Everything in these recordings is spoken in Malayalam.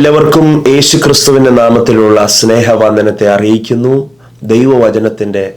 എല്ലാവർക്കും യേശു ക്രിസ്തുവിന്റെ നാമത്തിലുള്ള സ്നേഹവന്ദനത്തെ അറിയിക്കുന്നു. ദൈവവചനത്തിന്റെ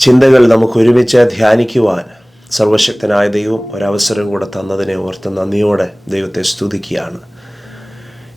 ചിന്തകൾ നമുക്ക് ഒരുമിച്ച് ധ്യാനിക്കുവാൻ സർവശക്തനായ ദൈവം ഒരവസരം കൂടെ തന്നതിനെ ഓർത്ത് നന്ദിയോടെ ദൈവത്തെ സ്തുതിക്കുകയാണ്.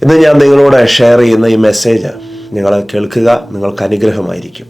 ഇന്ന് ഞാൻ നിങ്ങളോട് ഷെയർ ചെയ്യുന്ന ഈ മെസ്സേജ് നിങ്ങൾ കേൾക്കുക നിങ്ങൾക്ക് അനുഗ്രഹമായിരിക്കും.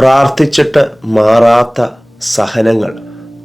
പ്രാർത്ഥിച്ചിട്ട് മാറാത്ത സഹനങ്ങൾ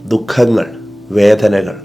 ദുഃഖങ്ങൾ വേദനകൾ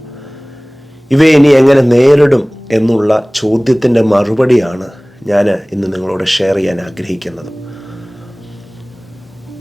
ഇവയെ ഇനി എങ്ങനെ നേരിടും എന്നുള്ള ചോദ്യത്തിന്റെ മറുപടിയാണ് ഞാൻ ഇന്ന് നിങ്ങളോട് ഷെയർ ചെയ്യാൻ ആഗ്രഹിക്കുന്നത്.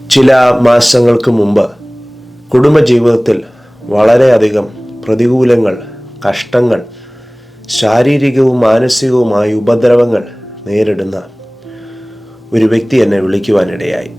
ചില മാസങ്ങൾക്ക് മുമ്പ് കുടുംബജീവിതത്തിൽ വളരെയധികം പ്രതികൂലങ്ങൾ കഷ്ടങ്ങൾ ശാരീരികവും മാനസികവുമായ ഉപദ്രവങ്ങൾ നേരിടുന്ന ഒരു വ്യക്തി എന്നെ വിളിക്കുവാനിടയായി.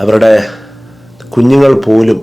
അവരുടെ കുഞ്ഞുങ്ങൾ പോലും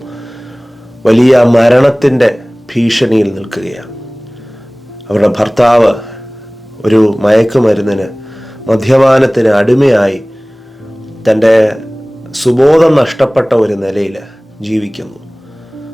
വലിയ മരണത്തിന്റെ ഭീഷണിയിൽ നിൽക്കുകയാണ്. അവരുടെ ഭർത്താവ് ഒരു മയക്കുമരുന്നിന് മദ്യപാനത്തിന് അടിമയായി തന്റെ സുബോധം നഷ്ടപ്പെട്ട ഒരു നിലയിൽ ജീവിക്കുന്നു.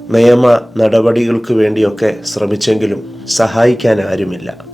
നിയമ നടപടികൾക്ക് വേണ്ടിയൊക്കെ ശ്രമിച്ചെങ്കിലും സഹായിക്കാൻ ആരുമില്ല.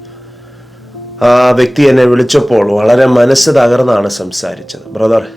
ആ വ്യക്തി എന്നെ വിളിച്ചപ്പോൾ വളരെ മനസ്സ് തകർന്നാണ് സംസാരിച്ചത്. ബ്രദർ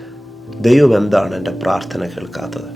ദൈവം എന്താണ് എന്റെ പ്രാർത്ഥന കേൾക്കാത്തത്?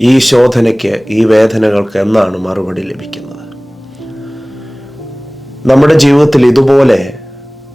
ഈ ശോധനയ്ക്ക് ഈ വേദനകൾക്ക് എന്നാണ് മറുപടി ലഭിക്കുന്നത്? നമ്മുടെ ജീവിതത്തിൽ ഇതുപോലെ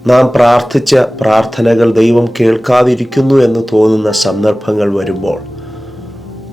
നാം പ്രാർത്ഥിച്ച പ്രാർത്ഥനകൾ ദൈവം കേൾക്കാതിരിക്കുന്നു എന്ന് തോന്നുന്ന സന്ദർഭങ്ങൾ വരുമ്പോൾ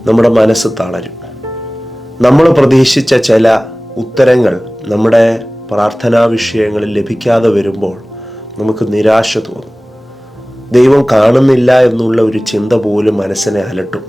നമ്മുടെ മനസ്സ് തളരും. നമ്മൾ പ്രതീക്ഷിച്ച ചില ഉത്തരങ്ങൾ നമ്മുടെ പ്രാർത്ഥനാ വിഷയങ്ങളിൽ ലഭിക്കാതെ വരുമ്പോൾ നമുക്ക് നിരാശ തോന്നും. ദൈവം കാണുന്നില്ല എന്നുള്ള ഒരു ചിന്ത പോലും മനസ്സിനെ അലട്ടും.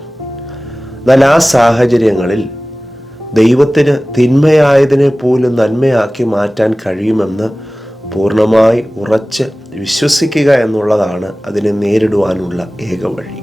എന്നാൽ ആ സാഹചര്യങ്ങളിൽ ദൈവത്തിന് തിന്മയായതിനെ പോലും നന്മയാക്കി മാറ്റാൻ കഴിയുമെന്ന് പൂർണമായി ഉറച്ച് വിശ്വസിക്കുക എന്നുള്ളതാണ് അതിനെ നേരിടുവാനുള്ള ഏക വഴി.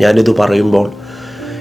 ഞാനിത് പറയുമ്പോൾ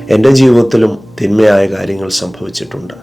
എന്റെ ജീവിതത്തിലും തിന്മയായ കാര്യങ്ങൾ സംഭവിച്ചിട്ടുണ്ട്.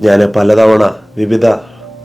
ഞാൻ പലതവണ വിവിധ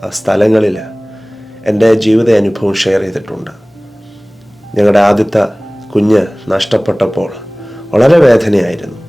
സ്ഥലങ്ങളിൽ എന്റെ ജീവിത അനുഭവം ഷെയർ ചെയ്തിട്ടുണ്ട്. ഞങ്ങളുടെ ആദ്യത്തെ കുഞ്ഞ് നഷ്ടപ്പെട്ടപ്പോൾ വളരെ വേദനയായിരുന്നു.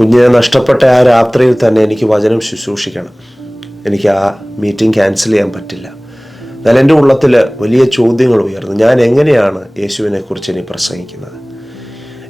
കുഞ്ഞിനെ നഷ്ടപ്പെട്ട ആ രാത്രിയിൽ തന്നെ എനിക്ക് വചനം ശുശ്രൂഷിക്കണം. എനിക്ക് ആ മീറ്റിംഗ് ക്യാൻസൽ ചെയ്യാൻ പറ്റില്ല. എന്നാൽ എന്റെ ഉള്ളത്തിൽ വലിയ ചോദ്യങ്ങൾ ഉയർന്നു. ഞാൻ എങ്ങനെയാണ് യേശുവിനെക്കുറിച്ച് ഇനി പ്രസംഗിക്കുന്നത്?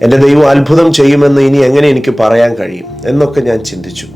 എന്റെ ദൈവം അത്ഭുതം ചെയ്യുമെന്ന് ഇനി എങ്ങനെ എനിക്ക് പറയാൻ കഴിയും? എന്നൊക്കെ ഞാൻ ചിന്തിച്ചു.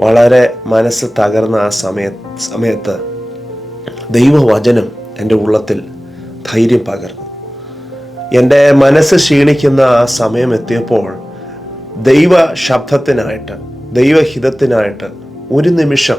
വളരെ മനസ്സ് തകർന്ന ആ സമയ സമയത്ത് ദൈവവചനം എന്റെ ഉള്ളത്തിൽ ധൈര്യം പകർന്നു. എന്റെ മനസ്സ് ക്ഷീണിക്കുന്ന ആ സമയം എത്തിയപ്പോൾ ദൈവ ശബ്ദത്തിനായിട്ട് ദൈവഹിതത്തിനായിട്ട് ഒരു നിമിഷം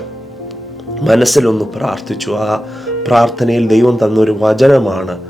മനസ്സിലൊന്ന് പ്രാർത്ഥിച്ചു. ആ പ്രാർത്ഥനയിൽ ദൈവം തന്നൊരു വചനമാണ്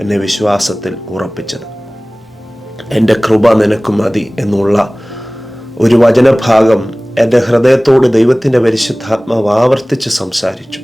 എന്നെ വിശ്വാസത്തിൽ ഉറപ്പിച്ചത്. എന്റെ കൃപ നിനക്ക് മതി എന്നുള്ള ഒരു വചനഭാഗം എന്റെ ഹൃദയത്തോട് ദൈവത്തിന്റെ പരിശുദ്ധാത്മാവ് ആവർത്തിച്ച് സംസാരിച്ചു.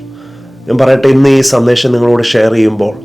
ഞാൻ പറയട്ടെ ഇന്ന് ഈ സന്ദേശം നിങ്ങളോട് ഷെയർ ചെയ്യുമ്പോൾ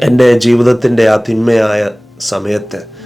എന്റെ ജീവിതത്തിന്റെ ആ തിന്മയായ സമയത്ത്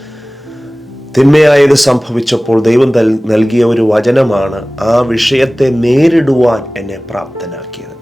തിന്മയായത് സംഭവിച്ചപ്പോൾ ദൈവം നൽകിയ ഒരു വചനമാണ് ആ വിഷയത്തെ നേരിടുവാൻ എന്നെ പ്രാപ്തനാക്കിയത്.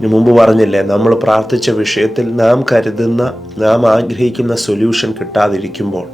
ഞാൻ മുമ്പ് പറഞ്ഞില്ലേ നമ്മൾ പ്രാർത്ഥിച്ച വിഷയത്തിൽ നാം കരുതുന്ന നാം ആഗ്രഹിക്കുന്ന സൊല്യൂഷൻ കിട്ടാതിരിക്കുമ്പോൾ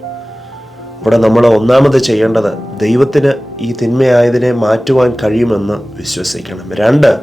ഇവിടെ നമ്മൾ ഒന്നാമത് ചെയ്യേണ്ടത് ദൈവത്തിന് ഈ തിന്മയായതിനെ മാറ്റുവാൻ കഴിയുമെന്ന് വിശ്വസിക്കണം. രണ്ട്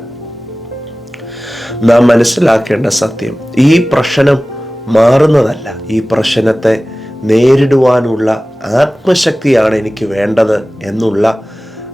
നാം മനസ്സിലാക്കേണ്ട സത്യം ഈ പ്രശ്നം മാറുന്നതല്ല. ഈ പ്രശ്നത്തെ നേരിടുവാനുള്ള ആത്മശക്തിയാണ് എനിക്ക് വേണ്ടത് എന്നുള്ള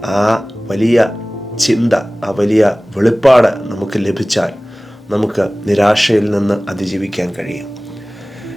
ആ വലിയ ചിന്ത ആ വലിയ വെളിപ്പാട് നമുക്ക് ലഭിച്ചാൽ നമുക്ക് നിരാശയിൽ നിന്ന് അതിജീവിക്കാൻ കഴിയും.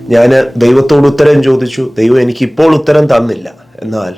ഞാൻ ദൈവത്തോട് ഉത്തരം ചോദിച്ചു ദൈവം എനിക്ക് ഇപ്പോൾ ഉത്തരം തന്നില്ല. എന്നാൽ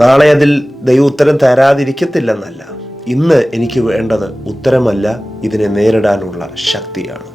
നാളെ അതിൽ ദൈവം ഉത്തരം തരാതിരിക്കത്തില്ലെന്നല്ല. ഇന്ന് എനിക്ക് വേണ്ടത് ഉത്തരമല്ല ഇതിനെ നേരിടാനുള്ള ശക്തിയാണ്.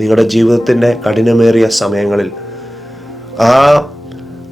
നിങ്ങളുടെ ജീവിതത്തിന്റെ കഠിനമേറിയ സമയങ്ങളിൽ ആ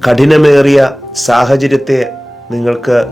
കഠിനമേറിയ സാഹചര്യത്തെ നിങ്ങൾക്ക്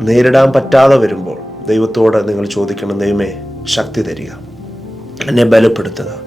നേരിടാൻ പറ്റാതെ വരുമ്പോൾ ദൈവത്തോട് നിങ്ങൾ ചോദിക്കണം ദൈവമേ ശക്തി തരിക. എന്നെ ബലപ്പെടുത്തുക.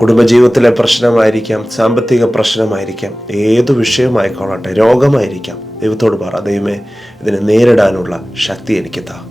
കുടുംബജീവിതത്തിലെ പ്രശ്നമായിരിക്കാം സാമ്പത്തിക പ്രശ്നമായിരിക്കാം ഏതു വിഷയമായിക്കോളട്ടെ രോഗമായിരിക്കാം. ദൈവത്തോട് പറ ദൈവമേ ഇതിനെ നേരിടാനുള്ള ശക്തി എനിക്ക് താ.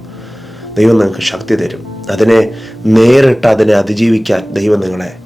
ദൈവം നിങ്ങൾക്ക് ശക്തി തരും. അതിനെ നേരിട്ട് അതിനെ അതിജീവിക്കാൻ ദൈവം നിങ്ങളെ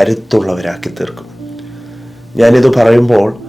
കരുത്തുള്ളവരാക്കി തീർക്കും. ഞാനിത് പറയുമ്പോൾ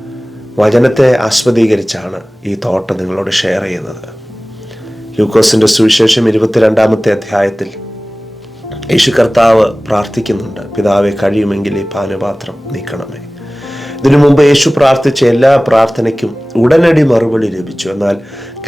വചനത്തെ ആസ്വദീകരിച്ചാണ് ഈ തോട്ട് നിങ്ങളോട് ഷെയർ ചെയ്യുന്നത്. ലൂക്കോസിന്റെ സുവിശേഷം ഇരുപത്തിരണ്ടാമത്തെ അധ്യായത്തിൽ യേശു കർത്താവ് പ്രാർത്ഥിക്കുന്നുണ്ട് പിതാവെ കഴിയുമെങ്കിൽ ഈ പാനപാത്രം നീക്കണമേ. ഇതിനു മുമ്പ് യേശു പ്രാർത്ഥിച്ച എല്ലാ പ്രാർത്ഥനയ്ക്കും ഉടനടി മറുപടി ലഭിച്ചു. എന്നാൽ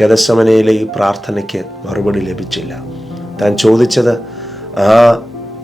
ഗതസമനയിലെ ഈ പ്രാർത്ഥനയ്ക്ക് മറുപടി ലഭിച്ചില്ല. താൻ ചോദിച്ചത് ആ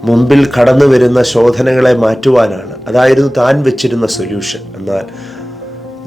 മുമ്പിൽ കടന്നു വരുന്ന ശോധനകളെ മാറ്റുവാനാണ്. അതായിരുന്നു താൻ വെച്ചിരുന്ന സൊല്യൂഷൻ എന്നാൽ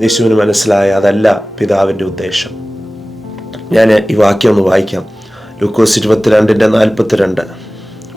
യേശുവിന് മനസ്സിലായ അതല്ല പിതാവിന്റെ ഉദ്ദേശം. ഞാൻ ഈ വാക്യം ഒന്ന് വായിക്കാം. ലൂക്കോസ് ഇരുപത്തിരണ്ടിന്റെ നാൽപ്പത്തിരണ്ട്.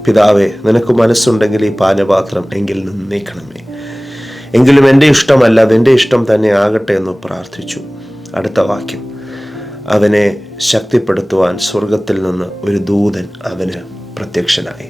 പിതാവേ നിനക്ക് മനസ്സുണ്ടെങ്കിൽ ഈ പാനപാത്രം എങ്കിൽ നിന്ന് നീക്കണമേ. എങ്കിലും എന്റെ ഇഷ്ടമല്ല അതെന്റെ ഇഷ്ടം തന്നെ ആകട്ടെ എന്ന് പ്രാർത്ഥിച്ചു. അടുത്ത വാക്യം. അവനെ ശക്തിപ്പെടുത്തുവാൻ സ്വർഗത്തിൽ നിന്ന് ഒരു ദൂതൻ അവന് പ്രത്യക്ഷനായി.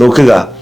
നോക്കുക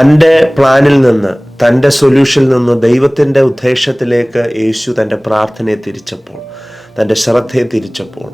തന്റെ പ്ലാനിൽ നിന്ന് തന്റെ സൊല്യൂഷനിൽ നിന്ന് ദൈവത്തിന്റെ ഉദ്ദേശത്തിലേക്ക് യേശു തന്റെ പ്രാർത്ഥനയെ തിരിച്ചപ്പോൾ തന്റെ ശ്രദ്ധയെ തിരിച്ചപ്പോൾ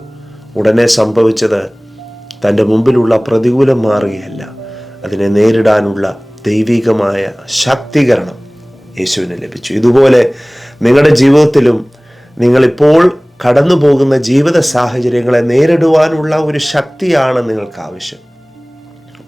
ഉടനെ സംഭവിച്ചത് തന്റെ മുമ്പിലുള്ള പ്രതികൂലം മാറുകയല്ല. അതിനെ നേരിടാനുള്ള ദൈവികമായ ശാക്തീകരണം യേശുവിന് ലഭിച്ചു. ഇതുപോലെ നിങ്ങളുടെ ജീവിതത്തിലും നിങ്ങളിപ്പോൾ കടന്നു പോകുന്ന ജീവിത സാഹചര്യങ്ങളെ നേരിടുവാനുള്ള ഒരു ശക്തിയാണ് നിങ്ങൾക്ക് ആവശ്യം.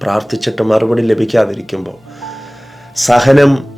പ്രാർത്ഥിച്ചിട്ട് മറുപടി ലഭിക്കാതിരിക്കുമ്പോൾ സഹനം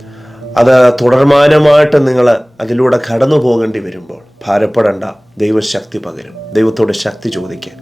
അത് തുടർമാനമായിട്ട് നിങ്ങൾ അതിലൂടെ കടന്നു പോകേണ്ടി വരുമ്പോൾ ഭാരപ്പെടേണ്ട ദൈവശക്തി പകരും. ദൈവത്തോട് ശക്തി ചോദിക്കുക.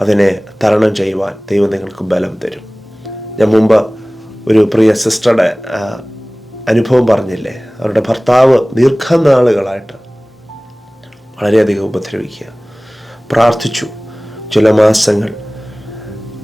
അതിനെ തരണം ചെയ്യുവാൻ ദൈവം നിങ്ങൾക്ക് ബലം തരും. ഞാൻ മുമ്പ് ഒരു പ്രിയ സിസ്റ്ററുടെ അനുഭവം പറഞ്ഞില്ലേ? അവരുടെ ഭർത്താവ് ദീർഘനാളുകളായിട്ട് വളരെയധികം ഉപദ്രവിക്കുക. പ്രാർത്ഥിച്ചു. ചില മാസങ്ങൾ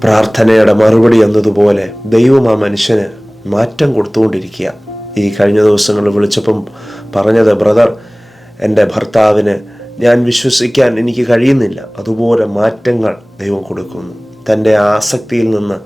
പ്രാർത്ഥനയുടെ മറുപടി എന്നതുപോലെ ദൈവം ആ മനുഷ്യന് മാറ്റം കൊടുത്തുകൊണ്ടിരിക്കുക. ഈ കഴിഞ്ഞ ദിവസങ്ങളിൽ വിളിച്ചപ്പം പറഞ്ഞത് ബ്രദർ എന്റെ ഭർത്താവിന് ഞാൻ വിശ്വസിക്കാൻ എനിക്ക് കഴിയുന്നില്ല. അതുപോലെ മാറ്റങ്ങൾ ദൈവം കൊടുക്കുന്നു. തന്റെ ആസക്തിയിൽ നിന്ന്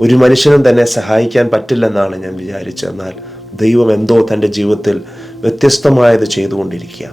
ഒരു മനുഷ്യനും തന്നെ സഹായിക്കാൻ പറ്റില്ലെന്നാണ് ഞാൻ വിചാരിച്ചത്. എന്നാൽ ദൈവം എന്തോ തന്റെ ജീവിതത്തിൽ വ്യത്യസ്തമായത് ചെയ്തുകൊണ്ടിരിക്കുക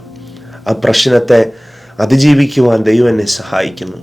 ആ പ്രശ്നത്തെ അതിജീവിക്കുവാൻ ദൈവം എന്നെ സഹായിക്കുന്നു.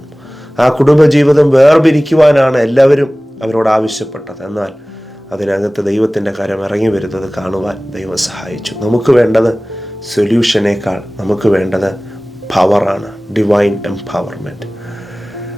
ആ കുടുംബജീവിതം വേർപിരിക്കുവാനാണ് എല്ലാവരും അവരോട് ആവശ്യപ്പെട്ടത്. എന്നാൽ അതിനകത്ത് ദൈവത്തിന്റെ കരം ഇറങ്ങി വരുന്നത് കാണുവാൻ ദൈവം സഹായിച്ചു. നമുക്ക് വേണ്ടത് സൊല്യൂഷനേക്കാൾ നമുക്ക് വേണ്ടത് പവറാണ് ഡിവൈൻ എംപവർമെന്റ്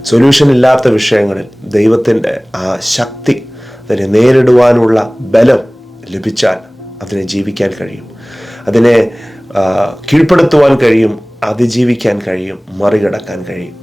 സൊല്യൂഷൻ ഇല്ലാത്ത വിഷയങ്ങളിൽ ദൈവത്തിന്റെ ആ ശക്തി അതിനെ നേരിടുവാനുള്ള ബലം ലഭിച്ചാൽ അതിനെ ജീവിക്കാൻ കഴിയും. അതിനെ കീഴ്പ്പെടുത്തുവാൻ കഴിയും അതിജീവിക്കാൻ കഴിയും മറികടക്കാൻ കഴിയും.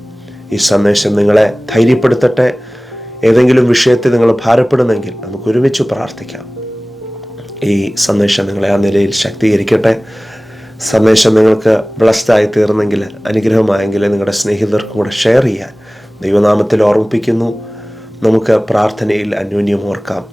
ഈ സന്ദേശം നിങ്ങളെ ധൈര്യപ്പെടുത്തട്ടെ. ഏതെങ്കിലും വിഷയത്തിൽ നിങ്ങൾ ഭാരപ്പെടുന്നെങ്കിൽ നമുക്ക് ഒരുമിച്ച് പ്രാർത്ഥിക്കാം. ഈ സന്ദേശം നിങ്ങളെ ആ നിലയിൽ ശക്തീകരിക്കട്ടെ. സന്ദേശം നിങ്ങൾക്ക് ബ്ലസ്ഡ് ബ്ലസ്ഡായി തീർന്നെങ്കിൽ അനുഗ്രഹമായെങ്കിൽ നിങ്ങളുടെ സ്നേഹിതർക്കും കൂടെ ഷെയർ ചെയ്യാൻ ദൈവനാമത്തിൽ ഓർമ്മിപ്പിക്കുന്നു. നമുക്ക് പ്രാർത്ഥനയിൽ അന്യോന്യം ഓർക്കാം.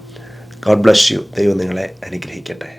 ഗോഡ് ബ്ലസ് യു ദൈവം നിങ്ങളെ അനുഗ്രഹിക്കട്ടെ.